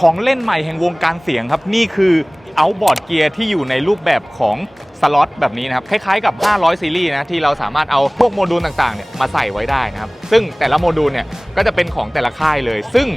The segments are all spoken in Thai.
ของเล่นใหม่แห่งวงการเสียงครับ นี่คือเอาบอร์ดเกียร์ที่อยู่ในรูปแบบของสล็อตแบบนี้นะครับ คล้ายๆกับ 500 ซีรีส์นะที่เราสามารถเอาพวกโมดูลต่างๆเนี่ยมาใส่ไว้ได้นะครับ ซึ่งแต่ละโมดูลเนี่ยก็จะเป็นของแต่ละค่ายเลย ซึ่ง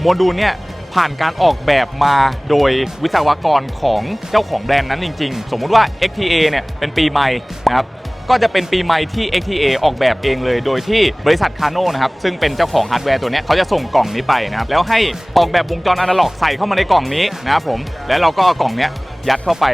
โมดูลเนี่ยผ่านการออกแบบมาโดยวิศวกรของเจ้าของแบรนด์นั้นจริง ๆ สมมุติว่า XTA เนี่ยเป็นปีใหม่นะครับ ก็จะเป็นปีใหม่ที่ XTA ออกแบบเองเลย โดยที่บริษัทคาโนนะครับซึ่งเป็นเจ้าของฮาร์ดแวร์ตัวนี้เขาจะส่งกล่องนี้ไปนะครับแล้วให้ออกแบบวงจรอนาล็อกใส่เข้ามาในกล่องนี้นะครับผมแล้วเราก็เอากล่องนี้ยัดเข้าไป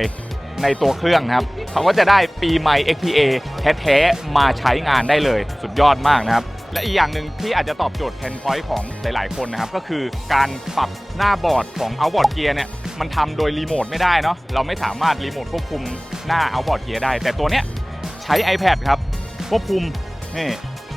ในตัวเครื่องนะครับเขาก็จะได้ปีใหม่ XTA แท้ๆมาใช้งานได้เลยสุดยอดมากนะครับและอีกอย่างหนึ่งที่อาจจะตอบโจทย์เพนพอยต์ของหลาย ๆ คนนะครับ ก็คือการปรับหน้าบอร์ดของเอาบอร์ดเกียร์เนี่ย มันทำโดยรีโมทไม่ได้เนาะเราไม่สามารถรีโมทควบคุมหน้าเอาบอร์ดเกียร์ได้ แต่ตัวเนี้ย ใช้ iPad ครับควบคุมนี่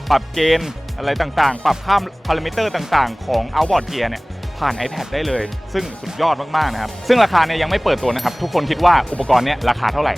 ปรับเกณฑ์อะไรต่างๆ ปรับค่าพารามิเตอร์ต่างๆ ของ Outboard Gear เนี่ยผ่าน iPad ได้เลย ซึ่งสุดยอดมากๆนะครับ ซึ่งราคาเนี่ยยังไม่เปิดตัวนะครับ ทุกคนคิดว่าอุปกรณ์เนี่ยราคาเท่าไหร่